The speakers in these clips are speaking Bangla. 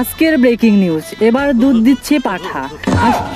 আজকের ব্রেকিং নিউজ। এবার দুধ দিচ্ছে পাঠা।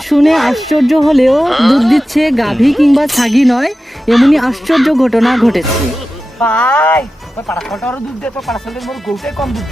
শুনে আশ্চর্য হলেও দুধ দিচ্ছে গাভী কিংবা ছাগি নয় এমনি আশ্চর্য ঘটনা ঘটেছে। ভাই পাড়া ছাগলটারও দুধ দে তোর পাড়া মোর গরুটাই কম দুধ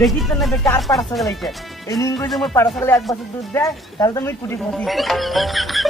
দেখিস তো না আর পাড়া আইছে এই নিন যে মোর পাড়া ছাগলে এক বছর দুধ দেয়, তাহলে তো আমি কোটিপতি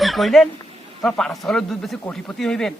কি কইলেন? তোর পাড়া ছাগলের দুধ বেশি কোটিপতি হইবেন।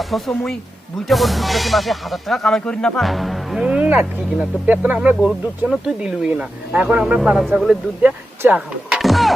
অথচ মুই দুইটা গরুর দুধ বেশি মাসে হাজার টাকা কামাই করি না পা। না ঠিক না। তোর পেট না আমরা গরুর দুধ ছিল তুই দিলুই না। এখন আমরা পাড়া ছাগলের দুধ দিয়ে চা খাব।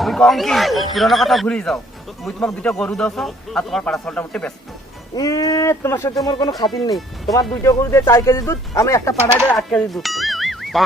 তুই কম কি পুরানো কথা ভুলে যাও। মুই তোমাকে দুইটা গরু দাও আর তোমার পাড়া ছাগলটা উঠে ব্যস্ত তোমার সাথে আমার কোনো খাতির নেই। তোমার দুইটা গরু দিয়ে চার কেজি দুধ আমি একটা পাড়ায় দিয়ে আট কেজি দুধ।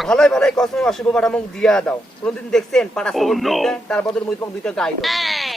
ভালোই ভালোই কসমে অশুভ পাড়া মুখ দিয়া দাও। কোনদিন দেখছেন পাড়া ছাগল দুধ দেয়? তার বদলে মুই তোমাকে দুইটা গাই দাও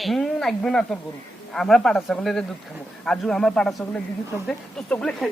হুম লাগবে না তোর গরু। আমরা পাড়া ছাগলের দুধ খাব। আর যদি আমার পাড়া ছাগলের দিকে চোখ দে তো চোখলে খাই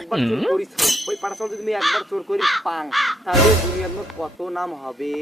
একবার চোর করিস। ওই পাড়া ছাগল যদি একবার চোর করি পাং। তাহলে দুনিয়ার মধ্যে কত নাম হবে?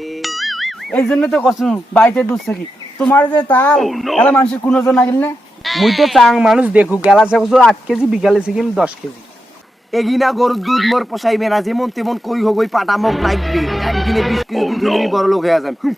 এই জন্য তো বাড়িতে দুধ থাকি। তোমার যে তাল এলা মানুষের কোনো জন আগিল না? মুই তো চাং মানুষ দেখুক গেলা চাকু আট কেজি বিকালে শিখিম দশ কেজি। এগিনা গরুর দুধ মোর পোষাইবে না যেমন তেমন কই হোক ওই পাটা মোক লাগবে। একদিনে বিশ কেজি দুধ বড় লোক হয়ে যাম হুম।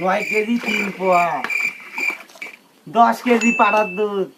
নয় কেজি তিন পোয়া দশ কেজি পাটার দুধ।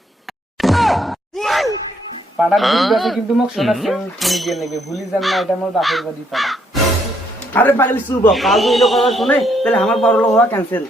পাটার দুধ কিন্তু মোক সোনা চিনি দিয়ে নেবে। ভুলি যান না এটা মোর বাপের বাড়ি পাটা আরে পাগলি চুপ হ। কাল কথা শুনে তাহলে আমার বড় লোক হওয়া ক্যান্সেল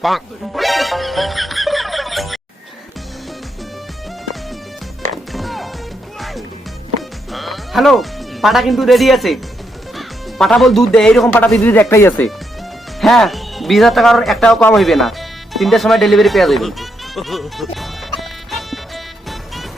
হ্যালো পাটা কিন্তু রেডি আছে। পাটা বল দুধ দেয় এইরকম পাটা পৃথিবীতে একটাই আছে। হ্যাঁ বিশ হাজার টাকার একটাও কম হইবে না। তিনটার সময় ডেলিভারি পেয়ে যাবে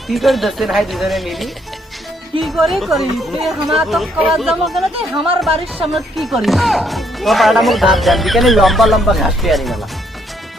কি করে দশের হাই দুজনে মিলি। কি করি করি? তুই আমার তো কবার জমা কেন তুই আমার বাড়ির সামনে কি করি ঘাস দেন বিকালে লম্বা লম্বা ঘাস পেয়ে আনি গেলা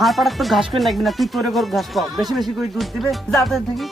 আর পাড়ার তো ঘাস পেয়ে লাগবে না তুই তোরে ঘর ঘাস পাও। বেশি বেশি করে দুধ দিবে। যাতে থাকি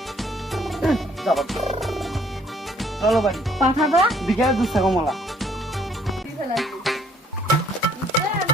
চলো ভাই পাঠাটা বিকালে দুধ থাকো মলা।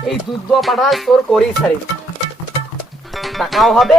এই দুধ দোয়া পাঠা তোর করেই ছাড়ি। টাকাও হবে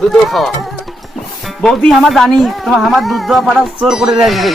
দুধও খাওয়া হবে। বৌদি আমার জানি তোমার আমার দুধ দোয়া পাঠা চোর করে রাখবে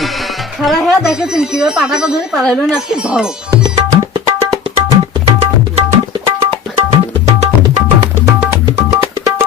খেলা খেলা দেখেছেন কীভাবে পাঠাটা ধরে পালাইলো না? আজকে ধরো।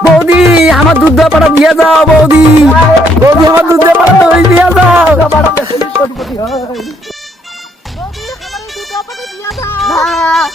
বৌদি আমার দুধ দেওয়া পাটা দিয়ে যাও বৌদি। বৌদি আমার দুধ দেওয়া পাটা ধরে দিয়ে যাও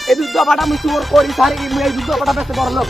এই দুধ দেওয়া পাটা আমি চোর করি সারি এই দুধ দেওয়া পাটা বেশি বড় লোক।